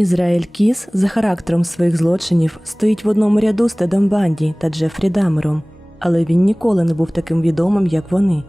Ізраїль Кіс за характером своїх злочинів стоїть в одному ряду з Тедом Банді та Джефрі Дамером, але він ніколи не був таким відомим, як вони.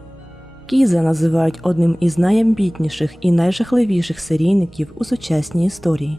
Кіза називають одним із найамбітніших і найжахливіших серійників у сучасній історії.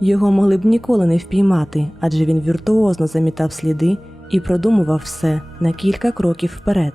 Його могли б ніколи не впіймати, адже він віртуозно замітав сліди і продумував все на кілька кроків вперед.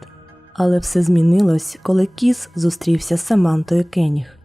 Але все змінилось, коли Кіс зустрівся з Самантою Кеніг. –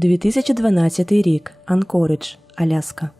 2012 рік. Анкоридж, Аляска.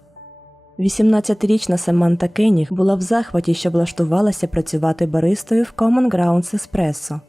18-річна Саманта Кеніг була в захваті, що влаштувалася працювати баристою в Common Grounds Espresso.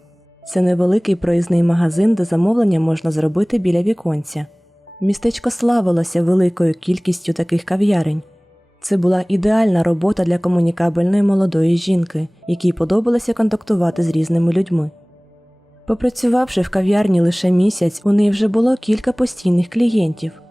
Це невеликий проїзний магазин, де замовлення можна зробити біля віконця. Містечко славилося великою кількістю таких кав'ярень. Це була ідеальна робота для комунікабельної молодої жінки, якій подобалося контактувати з різними людьми. Попрацювавши в кав'ярні лише місяць, у неї вже було кілька постійних клієнтів.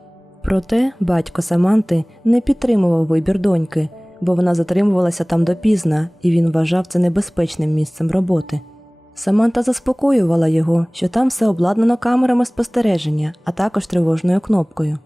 Проте батько Саманти не підтримував вибір доньки, бо вона затримувалася там допізна, і він вважав це небезпечним місцем роботи. Саманта заспокоювала його, що там все обладнано камерами спостереження, а також тривожною кнопкою.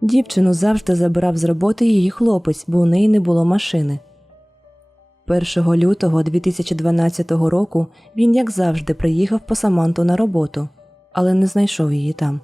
Дівчину завжди забирав з роботи її хлопець, бо у неї не було машини. 1 лютого 2012 року він, як завжди, приїхав по Саманту на роботу, але не знайшов її там.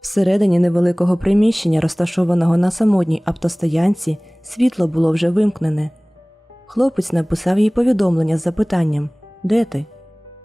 Всередині невеликого приміщення, розташованого на самотній автостоянці, світло було вже вимкнене. Хлопець написав їй повідомлення з запитанням Де ти?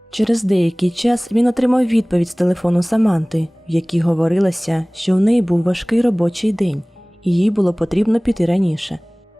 Через деякий час він отримав відповідь з телефону Саманти, в якій говорилося, що в неї був важкий робочий день, і їй було потрібно піти раніше.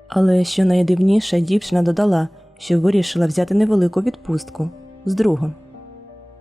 Але що найдивніше, дівчина додала, що вирішила взяти невелику відпустку з другом.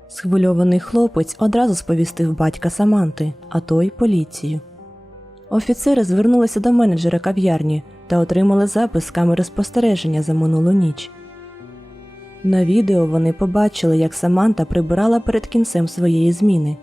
Схвильований хлопець одразу сповістив батька Саманти, а той поліцію. Офіцери звернулися до менеджера кав'ярні та отримали запис з камери спостереження за минулу ніч. На відео вони побачили, як Саманта прибирала перед кінцем своєї зміни,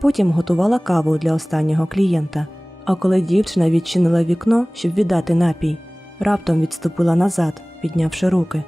потім готувала каву для останнього клієнта. А коли дівчина відчинила вікно, щоб віддати напій, раптом відступила назад, піднявши руки.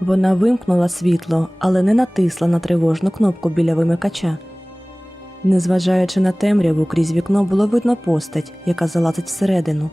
Вона вимкнула світло, але не натисла на тривожну кнопку біля вимикача. Незважаючи на темряву, крізь вікно було видно постать, яка залазить всередину.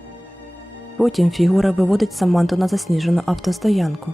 Потім фігура виводить Саманту на засніжену автостоянку.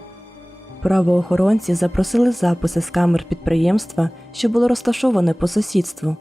Правоохоронці запросили записи з камер підприємства, що було розташоване по сусідству.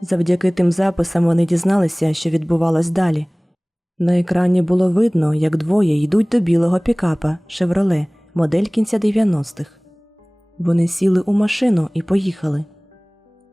Завдяки тим записам вони дізналися, що відбувалось далі. На екрані було видно, як двоє йдуть до білого пікапа Шевроле, модель кінця 90-х. Вони сіли у машину і поїхали.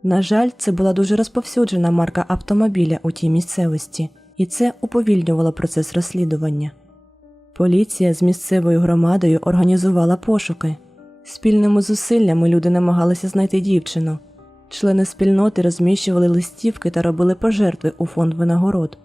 На жаль, це була дуже розповсюджена марка автомобіля у тій місцевості, і це уповільнювало процес розслідування. Поліція з місцевою громадою організувала пошуки. Спільними зусиллями люди намагалися знайти дівчину. Члени спільноти розміщували листівки та робили пожертви у фонд винагород.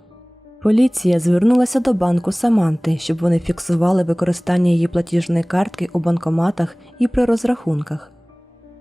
Поліція звернулася до банку Саманти, щоб вони фіксували використання її платіжної картки у банкоматах і при розрахунках.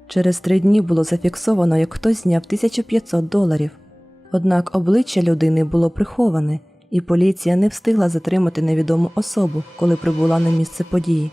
Через три дні було зафіксовано, як хтось зняв 1500 доларів. Однак обличчя людини було приховане, і поліція не встигла затримати невідому особу, коли прибула на місце події.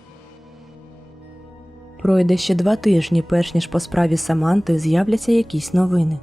Пройде ще два тижні, перш ніж по справі Саманти з'являться якісь новини.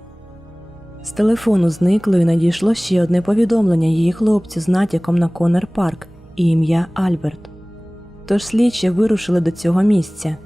З телефону зниклої надійшло ще одне повідомлення її хлопцю з натяком на Конер Парк і ім'я Альберт. Тож слідчі вирушили до цього місця.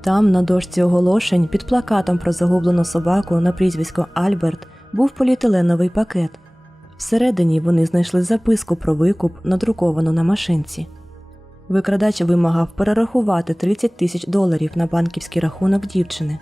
Там, на дошці оголошень, під плакатом про загублену собаку на прізвисько Альберт був поліетиленовий пакет. Всередині вони знайшли записку про викуп, надруковану на машинці. Викрадач вимагав перерахувати 30 тисяч доларів на банківський рахунок дівчини.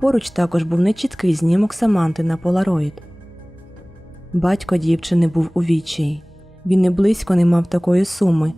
Поруч також був нечіткий знімок Саманти на полароїд. Батько дівчини був у відчаї. Він і близько не мав такої суми.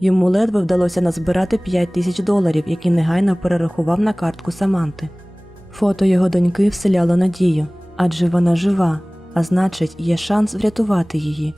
Йому ледве вдалося назбирати 5 тисяч доларів, які негайно перерахував на картку Саманти. Фото його доньки вселяло надію, адже вона жива, а значить, є шанс врятувати її.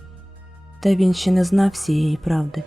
Та він ще не знав всієї правди.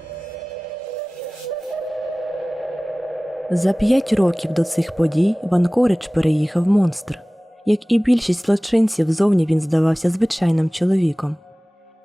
За п'ять років до цих подій в Анкоридж переїхав монстр. Як і більшість злочинців, зовні він здавався звичайним чоловіком.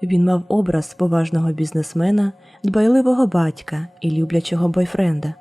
Він мав образ поважного бізнесмена, дбайливого батька і люблячого бойфренда.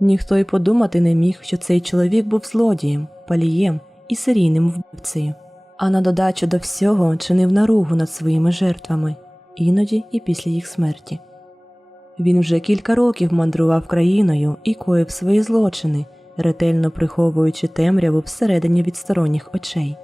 Ніхто й подумати не міг, що цей чоловік був злодієм, палієм і серійним вбивцею, а на додачу до всього чинив наругу над своїми жертвами, іноді і після їх смерті. Він вже кілька років мандрував країною і коїв свої злочини, ретельно приховуючи темряву всередині відсторонніх очей.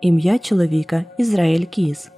Ім'я чоловіка Ізраїль Кіз.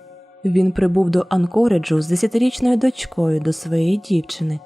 Він прибув до Анкореджу з десятирічною дочкою до своєї дівчини.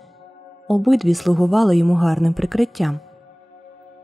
Обидві слугували йому гарним прикриттям.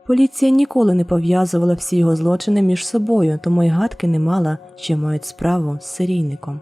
Поліція ніколи не пов'язувала всі його злочини між собою, тому й гадки не мала, що мають справу з серійником.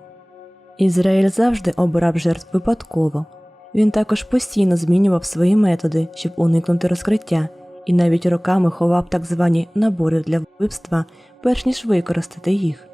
Ізраїль завжди обирав жертв випадково. Він також постійно змінював свої методи, щоб уникнути розкриття, і навіть роками ховав так звані набори для вбивства, перш ніж використати їх.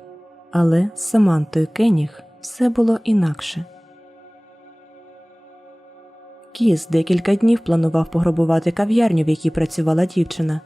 Але з Самантою Кеніг все було інакше. Кіс декілька днів планував пограбувати кав'ярню, в якій працювала дівчина.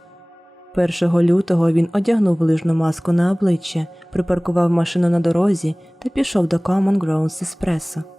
1 лютого він одягнув лижну маску на обличчя, припаркував машину на дорозі та пішов до Common Grounds Espresso.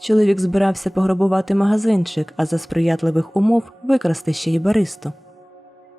Чоловік збирався пограбувати магазинчик, а за сприятливих умов викрасти ще й баристу.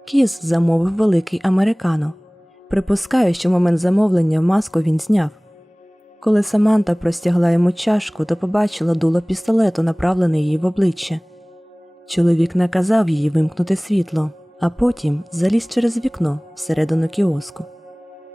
Кіс замовив великий американо. Припускаю, що момент замовлення маску він зняв. Коли Саманта простягла йому чашку, то побачила дуло пістолету, направлене їй в обличчя. Чоловік наказав їй вимкнути світло, а потім заліз через вікно всередину кіоску.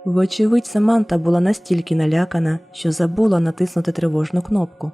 Вочевидь, Саманта була настільки налякана, що забула натиснути тривожну кнопку.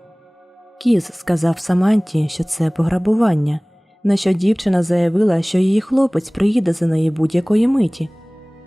Кіз сказав Саманті, що це пограбування, на що дівчина заявила, що її хлопець приїде за неї будь-якої миті.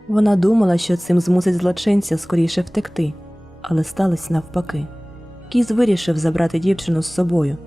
Вона думала, що цим змусить злочинця скоріше втекти, але сталося навпаки. Кіз вирішив забрати дівчину з собою.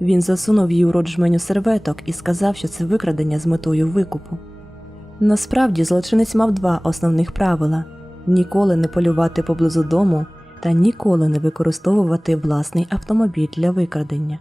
Він засунув їй у рот серветок і сказав, що це викрадення з метою викупу. Насправді злочинець мав два основних правила ніколи не полювати поблизу дому та ніколи не використовувати власний автомобіль для викрадення.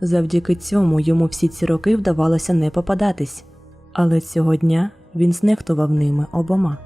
Завдяки цьому йому всі ці роки вдавалося не попадатись, але цього дня він знехтував ними обома.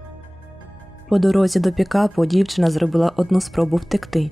По дорозі до пікапу дівчина зробила одну спробу втекти.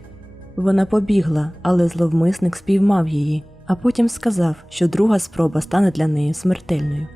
Вона побігла, але зловмисник спіймав її, а потім сказав, що друга спроба стане для неї смертельною.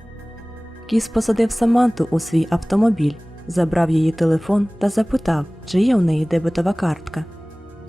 Кіс посадив Саманту у свій автомобіль, забрав її телефон та запитав, чи є у неї дебетова картка.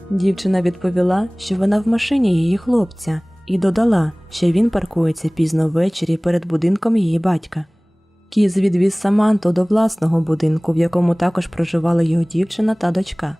Дівчина відповіла, що вона в машині її хлопця, і додала, що він паркується пізно ввечері перед будинком її батька. Кіз відвіз Саманту до власного будинку, в якому також проживала його дівчина та дочка.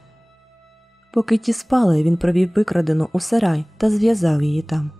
Поки ті спали, він провів викрадену у сарай та зв'язав її там.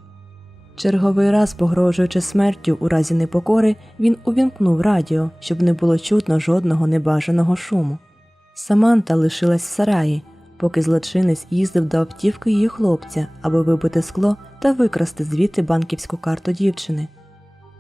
Черговий раз, погрожуючи смертю у разі непокори, він увімкнув радіо, щоб не було чутно жодного небажаного шуму. Саманта лишилась в сараї, поки злочинець їздив до автівки її хлопця, аби вибити скло та викрасти звідти банківську карту дівчини.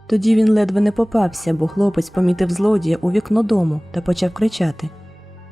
Тоді він ледве не попався, бо хлопець помітив злодія у вікно дому та почав кричати.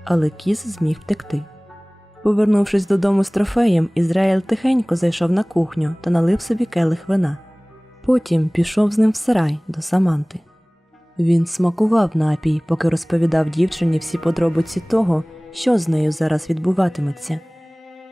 Але кіс зміг втекти. Повернувшись додому з трофеєм, Ізраїль тихенько зайшов на кухню та налив собі келих вина. Потім пішов з ним в сарай до Саманти. Він смакував напій, поки розповідав дівчині всі подробиці того, що з нею зараз відбуватиметься,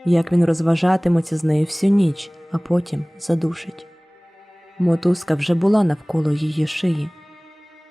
як він розважатиметься з нею всю ніч, а потім задушить. Мотузка вже була навколо її шиї.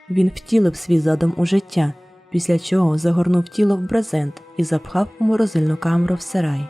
Він втілив свій задум у життя, після чого загорнув тіло в брезент і запхав у морозильну камеру в сарай.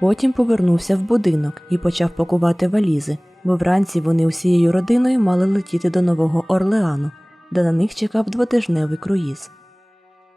Потім повернувся в будинок і почав пакувати валізи, бо вранці вони усією родиною мали летіти до Нового Орлеану, де на них чекав двотижневий круїз.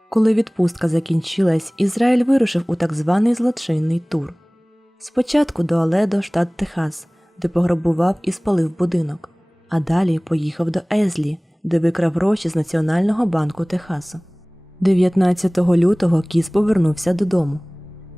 Коли відпустка закінчилась, Ізраїль вирушив у так званий злочинний тур. Спочатку до Аледо, штат Техас, де пограбував і спалив будинок, а далі поїхав до Езлі, де викрав гроші з Національного банку Техасу. 19 лютого Кіс повернувся додому.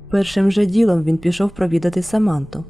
Першим же ділом він пішов провідати Саманту.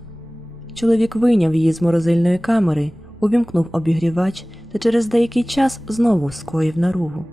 Чоловік вийняв її з морозильної камери, увімкнув обігрівач та через деякий час знову скоїв наругу.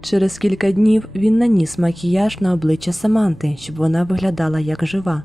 Через кілька днів він наніс макіяж на обличчя Саманти, щоб вона виглядала як жива,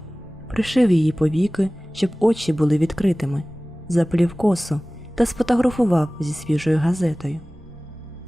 пришив її повіки, щоб очі були відкритими, заплів косу та сфотографував зі свіжою газетою.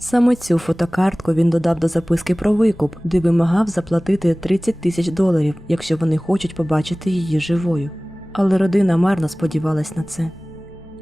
Саме цю фотокартку він додав до записки про викуп, де вимагав заплатити 30 тисяч доларів, якщо вони хочуть побачити її живою. Але родина марно сподівалась на це.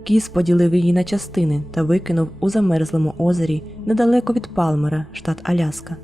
Кіс поділив її на частини та викинув у замерзлому озері недалеко від Палмера, штат Аляска.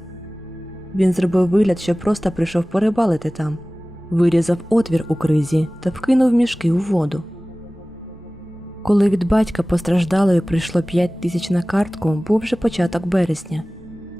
Він зробив вигляд, що просто прийшов порибалити там, вирізав отвір у кризі та вкинув мішки у воду. Коли від батька постраждалої прийшло 5 тисяч на картку, був вже початок березня.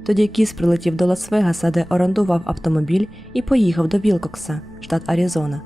Тоді Кіс прилетів до Лас-Вегаса, де орендував автомобіль і поїхав до Вілкокса, штат Аризона.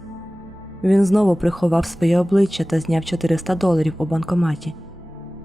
Він знову приховав своє обличчя та зняв 400 доларів у банкоматі.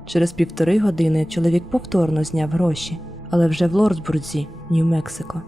Через півтори години чоловік повторно зняв гроші, але вже в Лордсбурзі, Нью-Мексико.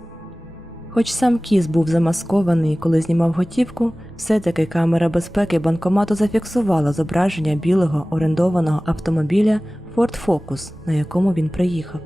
Хоч сам Кіс був замаскований, коли знімав готівку, все-таки камера безпеки банкомату зафіксувала зображення білого орендованого автомобіля Ford Focus, на якому він приїхав.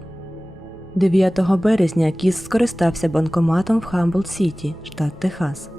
9 березня Кіс скористався банкоматом в Хамбл Сіті, штат Техас.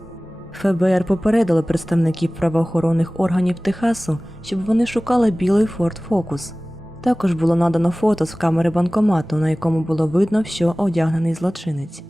ФБР попередило представників правоохоронних органів Техасу, щоб вони шукали білий Ford Focus. Також було надано фото з камери банкомату, на якому було видно, що одягнений злочинець.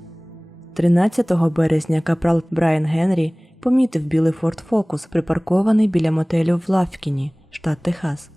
13 березня капрал Брайан Генрі помітив білий Ford Focus, припаркований біля мотелю в Лавкіні, штат Техас.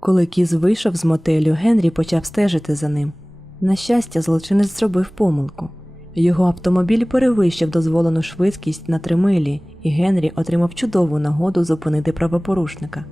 Коли Кіз вийшов з мотелю, Генрі почав стежити за ним. На щастя, злочинець зробив помилку. Його автомобіль перевищив дозволену швидкість на три милі, і Генрі отримав чудову нагоду зупинити правопорушника.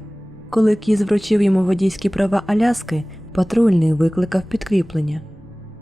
Коли Кіз вручив йому водійські права Аляски, патрульний викликав підкріплення.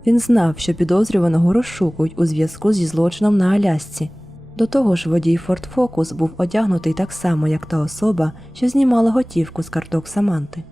Він знав, що підозрюваного розшукують у зв'язку зі злочином на Алясці. До того ж, водій Ford Focus був одягнутий так само, як та особа, що знімала готівку з карток Саманти.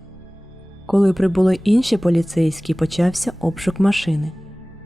Коли прибули інші поліцейські, почався обшук машини.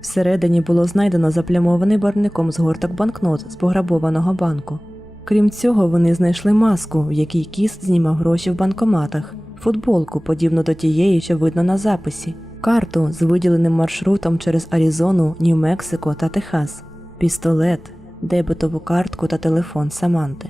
Всередині було знайдено заплямований барником згорток банкнот з пограбованого банку. Крім цього, вони знайшли маску, в якій кіс знімав гроші в банкоматах, футболку, подібну до тієї, що видно на записі, карту з виділеним маршрутом через Аризону, Нью-Мексико та Техас, пістолет, дебетову картку та телефон Саманти.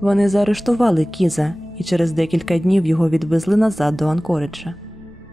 Вони заарештували Кіза і через декілька днів його відвезли назад до Анкориджа.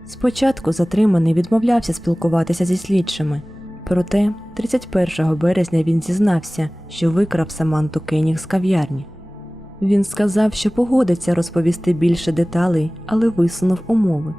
Спочатку затриманий відмовлявся спілкуватися зі слідчими, проте 31 березня він зізнався, що викрав Саманту Кеніг з кав'ярні. Він сказав, що погодиться розповісти більше деталей, але висунув умови.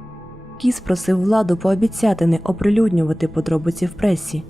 Кіс просив владу пообіцяти не оприлюднювати подробиці в пресі.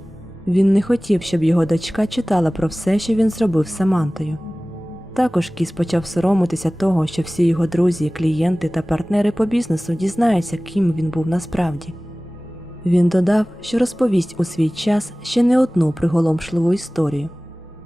Він не хотів, щоб його дочка читала про все, що він зробив з Самантою. Також Кіс почав соромитися того, що всі його друзі, клієнти та партнери по бізнесу дізнаються, ким він був насправді. Він додав, що розповість у свій час ще не одну приголомшливу історію.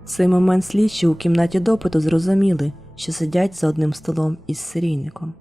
В цей момент слідчі у кімнаті допиту зрозуміли, що сидять за одним столом із серійником.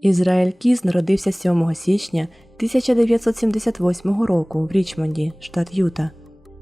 Ізраїль Кіз народився 7 січня 1978 року в Річмонді, штат Юта.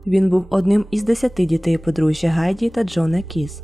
Він був одним із десяти дітей подружжя Гайді та Джона Кіз.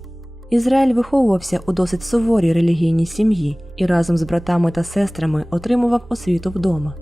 Ізраїль виховувався у досить суворій релігійній сім'ї і разом з братами та сестрами отримував освіту вдома.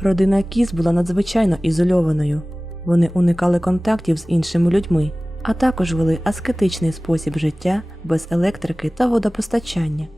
Родина Кіз була надзвичайно ізольованою. Вони уникали контактів з іншими людьми, а також вели аскетичний спосіб життя без електрики та водопостачання.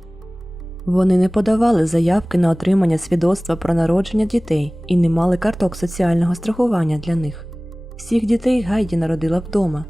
Вони не подавали заявки на отримання свідоцтва про народження дітей і не мали карток соціального страхування для них. Всіх дітей Гайді народила вдома.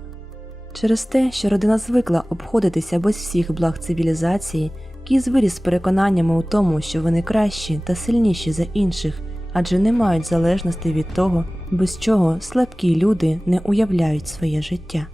Через те, що родина звикла обходитися без всіх благ цивілізації, Кіз виріс переконаннями у тому, що вони кращі та сильніші за інших, адже не мають залежності від того, без чого слабкі люди не уявляють своє життя.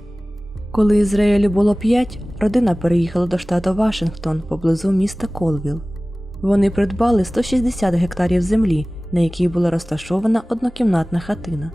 Коли Ізраїлю було п'ять, родина переїхала до штату Вашингтон поблизу міста Колвіл. Вони придбали 160 гектарів землі, на якій була розташована однокімнатна хатина.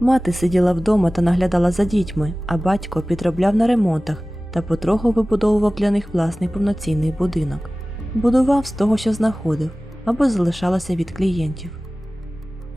Мати сиділа вдома та наглядала за дітьми, а батько підробляв на ремонтах та потроху вибудовував для них власний повноцінний будинок. Будував з того, що знаходив, або залишалося від клієнтів.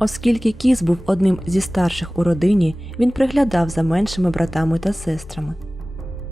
Оскільки Кіс був одним зі старших у родині, він приглядав за меншими братами та сестрами.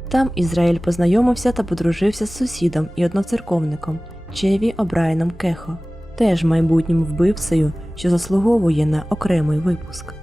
Там Ізраїль познайомився та подружився з сусідом і одноцерковником Чеві Обрайном Кехо, теж майбутнім вбивцею, що заслуговує на окремий випуск.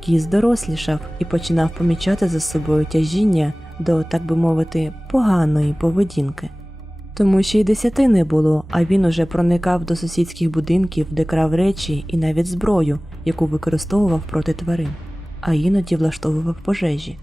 Кіс дорослішав і починав помічати за собою тяжіння до, так би мовити, поганої поведінки. Тому що й десяти не було, а він уже проникав до сусідських будинків, де крав речі і навіть зброю, яку використовував проти тварин, а іноді влаштовував пожежі.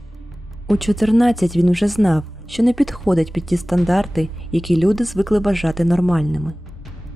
У 14 він вже знав, що не підходить під ті стандарти, які люди звикли вважати нормальними.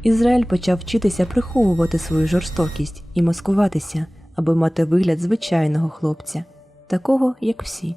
Ізраїль почав вчитися приховувати свою жорстокість і маскуватися, аби мати вигляд звичайного хлопця, такого, як всі.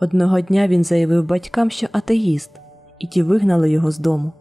Одного дня він заявив батькам, що атеїст, і ті вигнали його з дому.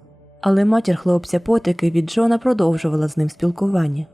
Але матір хлопця потики від Джона продовжувала з ним спілкування.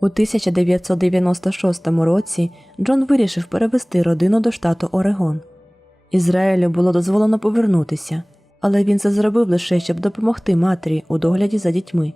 У 1996 році Джон вирішив перевести родину до штату Орегон. Ізраїлю було дозволено повернутися, але він це зробив лише щоб допомогти матері у догляді за дітьми.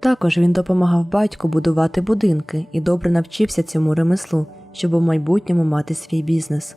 Також він допомагав батьку будувати будинки і добре навчився цьому ремеслу, щоб у майбутньому мати свій бізнес.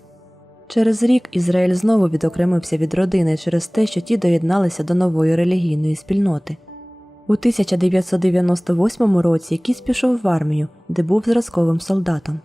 Через рік Ізраїль знову відокремився від родини через те, що ті доєдналися до нової релігійної спільноти. У 1998 році Кіс пішов в армію, де був зразковим солдатом.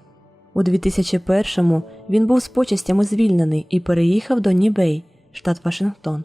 У 2001-му він був з почестями звільнений і переїхав до Нібей, штат Вашингтон.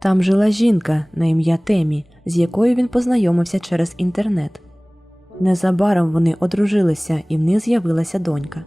Там жила жінка на ім'я Темі, з якою він познайомився через інтернет. Незабаром вони одружилися і в них з'явилася донька.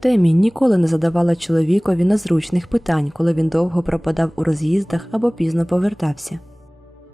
Темі ніколи не задавала чоловікові незручних питань, коли він довго пропадав у роз'їздах або пізно повертався.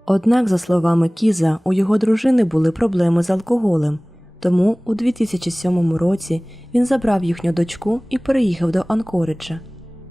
Однак, за словами Кіза, у його дружини були проблеми з алкоголем, тому у 2007 році він забрав їхню дочку і переїхав до Анкориджа.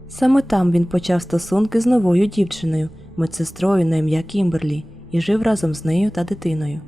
Саме там він почав стосунки з новою дівчиною, медсестрою на ім'я Кімберлі, і жив разом з нею та дитиною.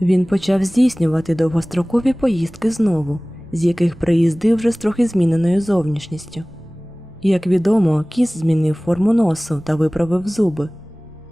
Він почав здійснювати довгострокові поїздки знову, з яких приїздив вже з трохи зміненою зовнішністю. Як відомо, кіс змінив форму носу та виправив зуби.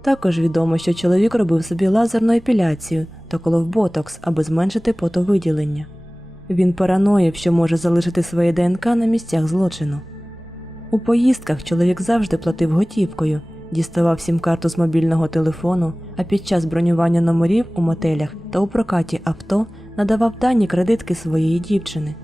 Також відомо, що чоловік робив собі лазерну епіляцію та колов ботокс, аби зменшити потовиділення. Він параноїв, що може залишити своє ДНК на місцях злочину. У поїздках чоловік завжди платив готівкою, діставав сім-карту з мобільного телефону, а під час бронювання номерів у мотелях та у прокаті авто надавав дані кредитки своєї дівчини.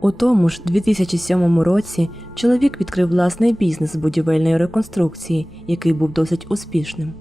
У тому ж 2007 році чоловік відкрив власний бізнес будівельної реконструкції, який був досить успішним.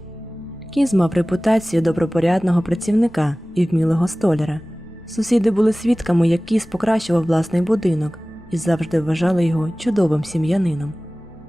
Кіз мав репутацію добропорядного працівника і вмілого столяра. Сусіди були свідками, як Кіз покращував власний будинок і завжди вважали його чудовим сім'янином.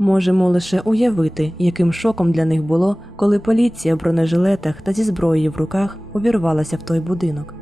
Можемо лише уявити, яким шоком для них було, коли поліція в бронежилетах та зі зброєю в руках увірвалася в той будинок.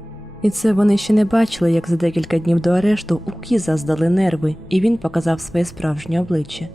І це вони ще не бачили, як за декілька днів до арешту у Кіза здали нерви, і він показав своє справжнє обличчя.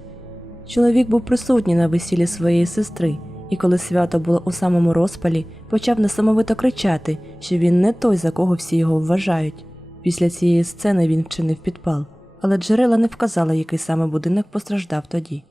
Чоловік був присутній на весіллі своєї сестри, і коли свято було у самому розпалі, почав несамовито кричати, що він не той, за кого всі його вважають. Після цієї сцени він вчинив підпал, але джерела не вказали, який саме будинок постраждав тоді.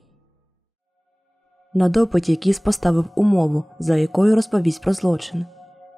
На допиті Кіс поставив умову, за якою розповість про злочин.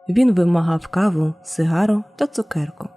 Він вимагав каву, сигару та цукерку.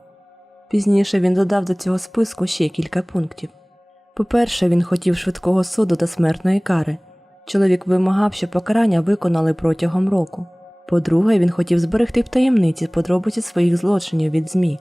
Пізніше він додав до цього списку ще кілька пунктів. По-перше, він хотів швидкого суду та смертної кари. Чоловік вимагав, щоб покарання виконали протягом року. По-друге, він хотів зберегти в таємниці подробиці своїх злочинів від ЗМІ.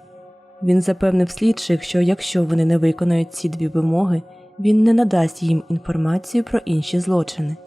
Він запевнив слідчих, що якщо вони не виконають ці дві вимоги, він не надасть їм інформацію про інші злочини.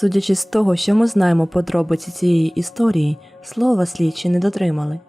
Судячи з того, що ми знаємо подробиці цієї історії, слова слідчі не дотримали.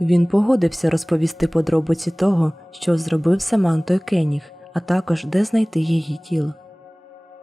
Він погодився розповісти подробиці того, що зробив Самантою Кеніг, а також де знайти її тіло.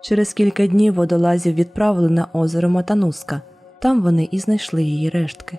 Через кілька днів водолазів відправили на озеро Матануска, там вони і знайшли її рештки.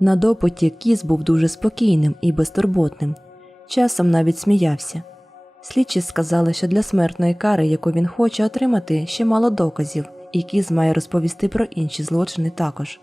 На допиті кіс був дуже спокійним і безтурботним, часом навіть сміявся. Слідчі сказали, що для смертної кари, яку він хоче отримати, ще мало доказів, і Кіз має розповісти про інші злочини також.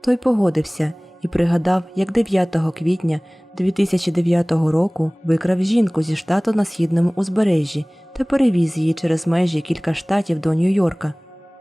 Той погодився і пригадав, як 9 квітня 2009 року викрав жінку зі штату на східному узбережжі та перевіз її через межі кілька штатів до Нью-Йорка,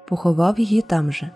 поховав її там же.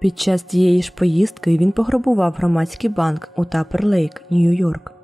Під час тієї ж поїздки він пограбував громадський банк у Тапер-Лейк, Нью-Йорк.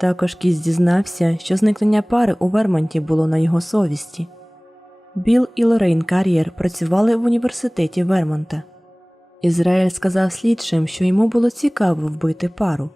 Також Кіс дізнався, що зникнення пари у Вермонті було на його совісті. Біл і Лорейн Кар'єр працювали в університеті Вермонта. Ізраїль сказав слідчим, що йому було цікаво вбити пару.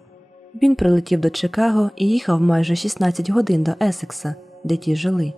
Він прилетів до Чикаго і їхав майже 16 годин до Есекса, де ті жили.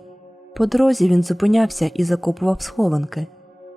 По дорозі він зупинявся і закопував схованки.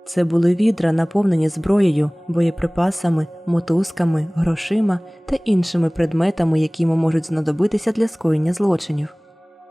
Це були відра, наповнені зброєю, боєприпасами, мотузками, грошима та іншими предметами, які йому можуть знадобитися для скоєння злочинів.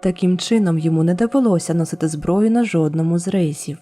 Таким чином йому не довелося носити зброю на жодному з рейсів.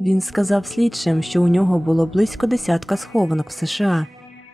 Він сказав слідчим, що у нього було близько десятка схованок в США,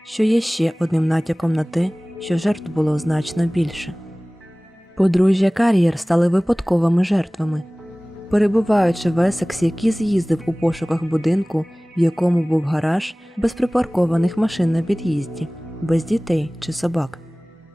що є ще одним натяком на те, що жертв було значно більше. Подружжя Кар'єр стали випадковими жертвами. Перебуваючи в Есексі, Кіз їздив у пошуках будинку, в якому був гараж без припаркованих машин на під'їзді, без дітей чи собак.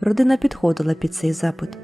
Родина підходила під цей запит.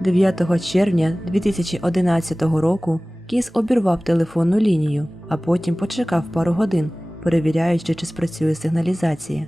9 червня 2011 року Кіс обірвав телефонну лінію, а потім почекав пару годин, перевіряючи, чи спрацює сигналізація.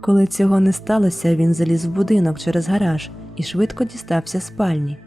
Коли цього не сталося, він заліз в будинок через гараж і швидко дістався спальні.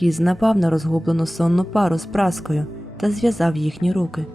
Кіз напав на розгублену сонну пару з праскою та зв'язав їхні руки.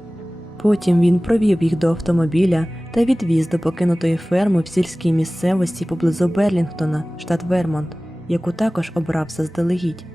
Потім він провів їх до автомобіля та відвіз до покинутої ферми в сільській місцевості поблизу Берлінгтона, штат Вермонт, яку також обрав заздалегідь.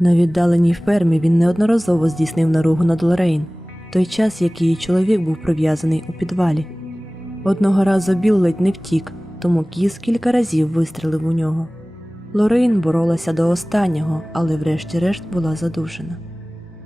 На віддаленій фермі він неодноразово здійснив наругу над Лорейн, той час, як її чоловік був прив'язаний у підвалі. Одного разу Біл ледь не втік, тому кіз кілька разів вистрелив у нього. Лорейн боролася до останнього, але врешті-решт була задушена.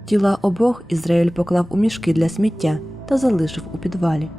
Тіла обох Ізраїль поклав у мішки для сміття та залишив у підвалі.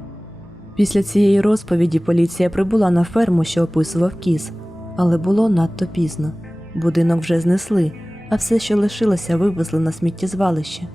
Після цієї розповіді поліція прибула на ферму, що описував кіз, але було надто пізно. Будинок вже знесли, а все, що лишилося, вивезли на сміттєзвалище.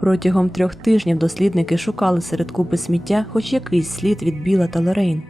Протягом трьох тижнів дослідники шукали серед купи сміття хоч якийсь слід від Біла та Лорейн,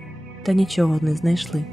та нічого не знайшли.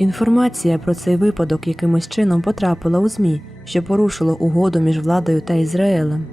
Інформація про цей випадок якимось чином потрапила у ЗМІ, що порушило угоду між владою та Ізраїлем.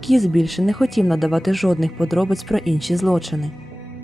Кіз більше не хотів надавати жодних подробиць про інші злочини,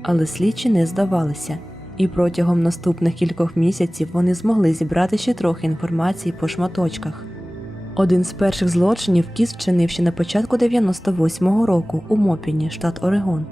але слідчі не здавалися, і протягом наступних кількох місяців вони змогли зібрати ще трохи інформації по шматочках. Один з перших злочинів Кіз вчинив ще на початку 98-го року у Мопіні, штат Орегон.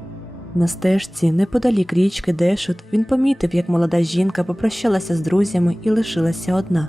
На стежці, неподалік річки Дешут, він помітив, як молода жінка попрощалася з друзями і лишилася одна.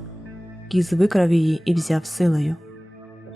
Кіз викрав її і взяв силою.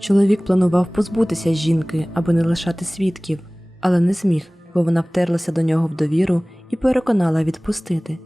Чоловік планував позбутися жінки, аби не лишати свідків, але не зміг, бо вона втерлася до нього в довіру і переконала відпустити.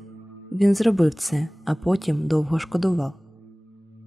Він зробив це, а потім довго шкодував.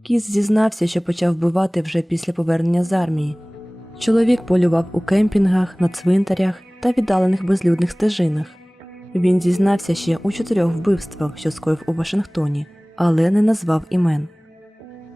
Кіз зізнався, що почав вбивати вже після повернення з армії. Чоловік полював у кемпінгах, на цвинтарях та віддалених безлюдних стежинах. Він зізнався ще у чотирьох вбивствах, що скоїв у Вашингтоні, але не назвав імен.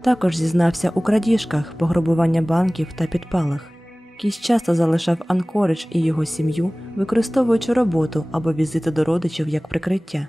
Також зізнався у крадіжках, пограбування банків та підпалах. Кіс часто залишав Анкоридж і його сім'ю, використовуючи роботу або візити до родичів як прикриття.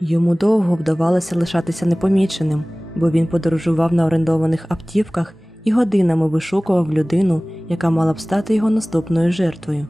Йому довго вдавалося лишатися непоміченим, бо він подорожував на орендованих автівках і годинами вишукував людину, яка мала б стати його наступною жертвою.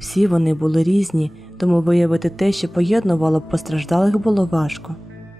Всі вони були різні, тому виявити те, що поєднувало б постраждалих, було важко.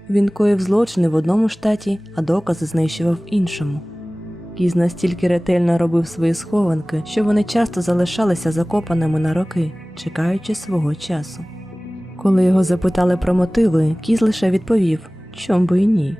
Він коїв злочини в одному штаті, а докази знищував в іншому. Кіз настільки ретельно робив свої схованки, що вони часто залишалися закопаними на роки, чекаючи свого часу. Коли його запитали про мотиви, Кіз лише відповів, чом би і ні.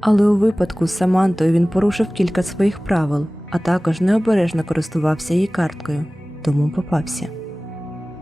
Але у випадку з Самантою він порушив кілька своїх правил, а також необережно користувався її карткою, тому попався.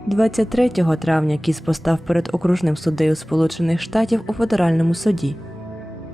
23 травня Кіс постав перед окружним суддею Сполучених Штатів у федеральному суді.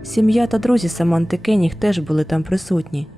Сім'я та друзі Саманти Кеніг теж були там присутні.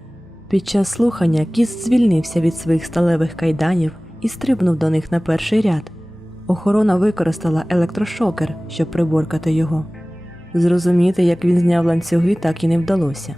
Під час слухання Кіс звільнився від своїх сталевих кайданів і стрибнув до них на перший ряд. Охорона використала електрошокер, щоб приборкати його. Зрозуміти, як він зняв ланцюги, так і не вдалося.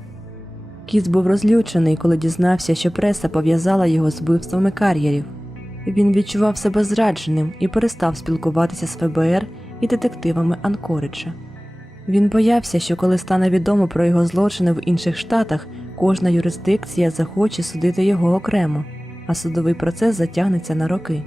Кіс був розлючений, коли дізнався, що преса пов'язала його з вбивствами кар'єрів. Він відчував себе зрадженим і перестав спілкуватися з ФБР і детективами Анкориджа. Він боявся, що коли стане відомо про його злочини в інших штатах, кожна юрисдикція захоче судити його окремо, а судовий процес затягнеться на роки.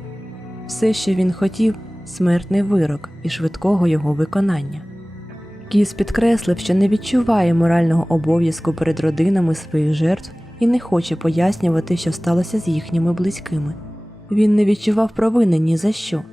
Все, що він хотів смертний вирок і швидкого його виконання. Кіс підкреслив, що не відчуває морального обов'язку перед родинами своїх жертв і не хоче пояснювати, що сталося з їхніми близькими. Він не відчував провини ні за що.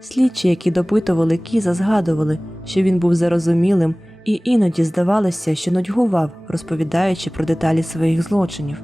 Слідчі, які допитували Кіза, згадували, що він був зарозумілим, і іноді здавалося, що нудьгував, розповідаючи про деталі своїх злочинів.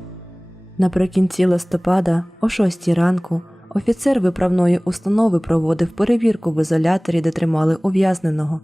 Наприкінці листопада, о 6 ранку, офіцер виправної установи проводив перевірку в ізоляторі, де тримали ув'язненого.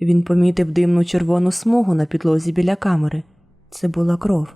Він помітив димну червону смугу на підлозі біля камери. Це була кров.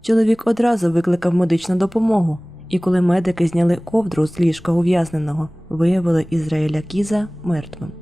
Чоловік одразу викликав медичну допомогу, І коли медики зняли ковдру з ліжка ув'язненого, виявили Ізраїля Кіза мертвим.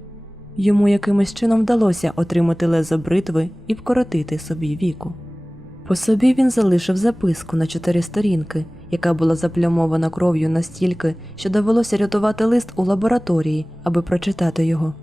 Йому якимось чином вдалося отримати лезо бритви і вкоротити собі віку. По собі він залишив записку на чотири сторінки, яка була заплямована кров'ю настільки, що довелося рятувати лист у лабораторії, аби прочитати його.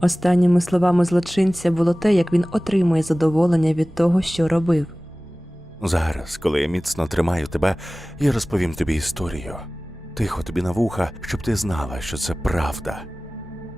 Останніми словами злочинця було те, як він отримує задоволення від того, що робив. Зараз, коли я міцно тримаю тебе, я розповім тобі історію. Тихо тобі на вуха, щоб ти знала, що це правда.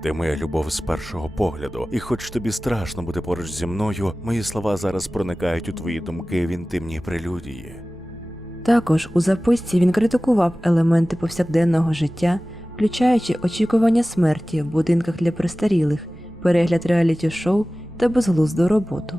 Ти моя любов з першого погляду, і хоч тобі страшно бути поруч зі мною, мої слова зараз проникають у твої думки в інтимній прелюдії. Також у записці він критикував елементи повсякденного життя, включаючи очікування смерті в будинках для престарілих, перегляд реаліті-шоу та безглузду роботу.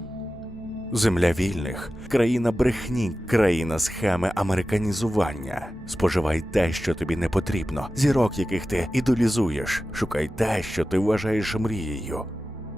Земля вільних, країна брехні, країна схеми американізування. Споживай те, що тобі не потрібно, зірок, яких ти ідолізуєш, шукай те, що ти вважаєш мрією.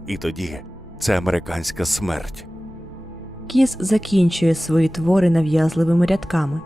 І тоді це американська смерть. Кіс закінчує свої твори нав'язливими рядками.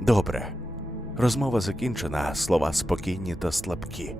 Добре. Розмова закінчена, слова спокійні та слабкі.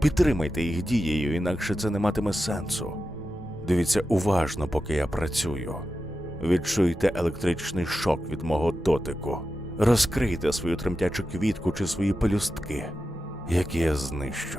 Підтримайте їх дією, інакше це не матиме сенсу. Дивіться уважно, поки я працюю. Відчуйте електричний шок від мого дотику. Розкрийте свою тремтячу квітку чи свої пелюстки, які я знищу.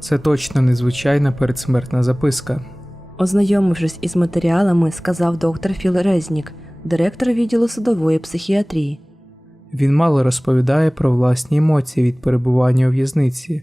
Це точно незвичайна передсмертна записка. Ознайомившись із матеріалами, сказав доктор Філ Резнік, директор відділу судової психіатрії. Він мало розповідає про власні емоції від перебування у в'язниці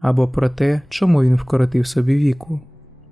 або про те, чому він вкоротив собі віку.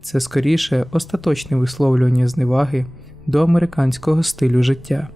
Це скоріше остаточне висловлювання зневаги до американського стилю життя.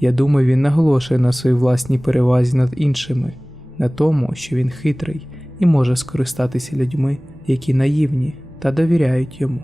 Я думаю, він наголошує на своїй власній перевазі над іншими, на тому, що він хитрий і може скористатися людьми, які наївні та довіряють йому.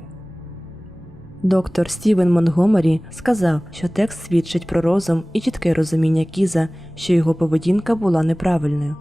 Доктор Стівен Монгомері сказав, що текст свідчить про розум і чітке розуміння Кіза, що його поведінка була неправильною.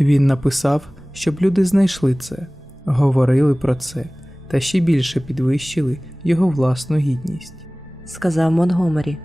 Він написав, щоб люди знайшли це, говорили про це та ще більше підвищили його власну гідність. Сказав Монгомері.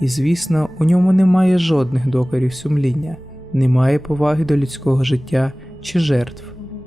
І звісно, у ньому немає жодних докорів сумління, немає поваги до людського життя чи жертв,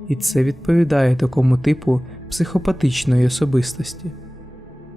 і це відповідає такому типу психопатичної особистості.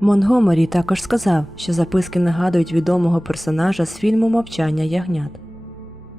Монгомері також сказав, що записки нагадують відомого персонажа з фільму Мовчання ягнят.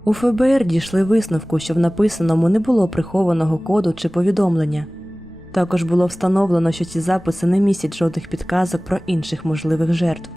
У ФБР дійшли висновку, що в написаному не було прихованого коду чи повідомлення. Також було встановлено, що ці записи не містять жодних підказок про інших можливих жертв.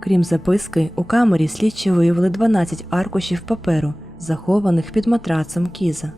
Крім записки, у камері слідчі виявили 12 аркушів паперу, захованих під матрацем кіза.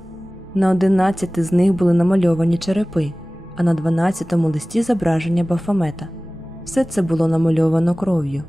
На 11 з них були намальовані черепи, а на 12-му листі зображення Бафомета. Все це було намальовано кров'ю.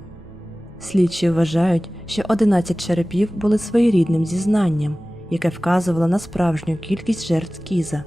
Слідчі вважають, що 11 черепів були своєрідним зізнанням, яке вказувало на справжню кількість жертв кіза.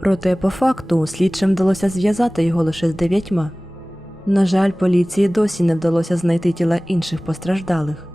Проте, по факту, слідчим вдалося зв'язати його лише з дев'ятьма. На жаль, поліції досі не вдалося знайти тіла інших постраждалих.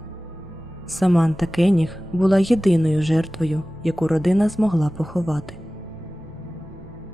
Саманта Кеніг була єдиною жертвою, яку родина змогла поховати.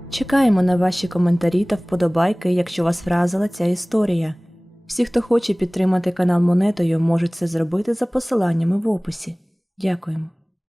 Чекаємо на ваші коментарі та вподобайки, якщо вас вразила ця історія. Всі, хто хоче підтримати канал монетою, можуть це зробити за посиланнями в описі. Дякуємо.